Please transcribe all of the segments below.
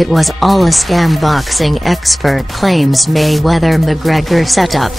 It was all a scam boxing expert claims Mayweather-McGregor setup.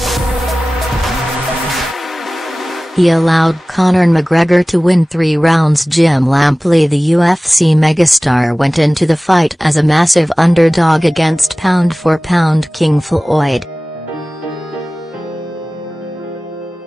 He allowed Conor McGregor to win three rounds Jim Lampley the UFC megastar went into the fight as a massive underdog against pound-for-pound -pound King Floyd.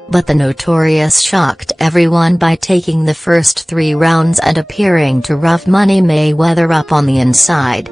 But the Notorious shocked everyone by taking the first three rounds and appearing to rough money Mayweather up on the inside.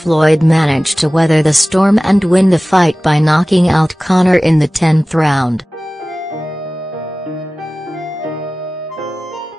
Floyd managed to weather the storm and win the fight by knocking out Conor in the 10th round.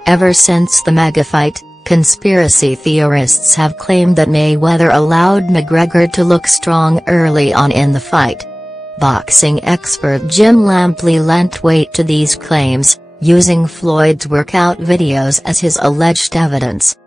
Ever since the mega fight, conspiracy theorists have claimed that Mayweather allowed McGregor to look strong early on in the fight. Boxing expert Jim Lampley lent weight to these claims, using Floyd's workout videos as his alleged evidence.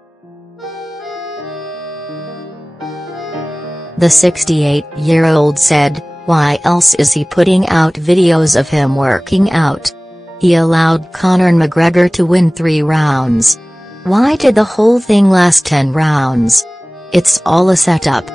The 68-year-old said, why else is he putting out videos of him working out? He allowed Conor McGregor to win three rounds. Why did the whole thing last 10 rounds? It's all a setup.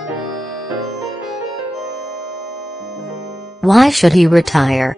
Why should he retire?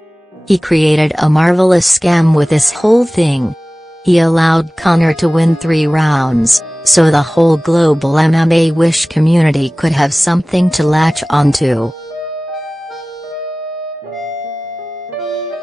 He created a marvelous scam with this whole thing. He allowed Conor to win three rounds, so the whole global MMA wish community could have something to latch onto.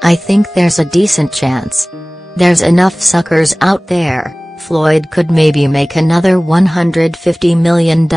I think there's a decent chance. There's enough suckers out there, Floyd could maybe make another $150 million.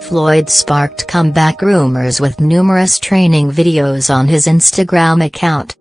Floyd sparked comeback rumors with numerous training videos on his Instagram account.